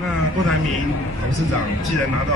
那郭台铭董事长既然拿到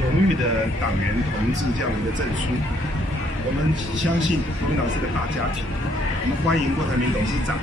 荣誉的党员同志这样的一个证书，我们相信国民党是个大家庭，我们欢迎郭台铭董事长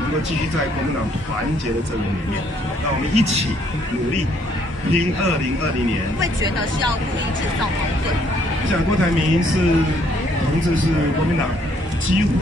能够继续在国民党团结的阵容里面，让我们一起努力拼二零二零年。会觉得是要故意制造矛盾？我想郭台铭是同志，是国民党几乎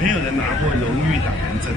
没有人拿过荣誉党员证，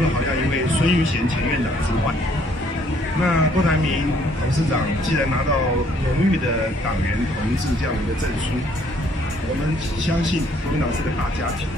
就好像一位孙玉贤前院长之外。那郭台铭董事长既然拿到荣誉的党员同志这样的一个证书，我们相信国民党是个大家庭，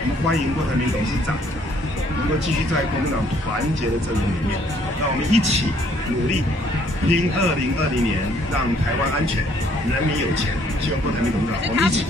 我们欢迎郭台铭董事长能够继续在国民党团结的阵营里面，让我们一起努力拼二零二零年，让台湾安全，人民有钱。希望郭台铭董事长，我们一起。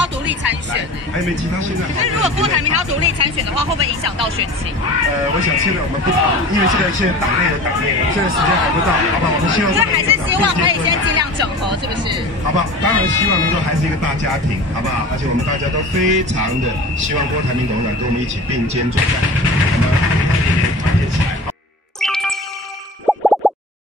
要独立参选呢。还没其他现在。可是如果郭台铭他要独立参选的话，会不会影响到选情？呃，我想现在我们不谈，因为现在现在党内有党内，现在时间还不到，好不好？我们希望。所以还是希望可以先尽量整合，是不是？好不好？当然希望能够还是一个大家庭，好不好？而且我们大家都非常的希望郭台铭董事长跟我们一起并肩作战，我们团结起来。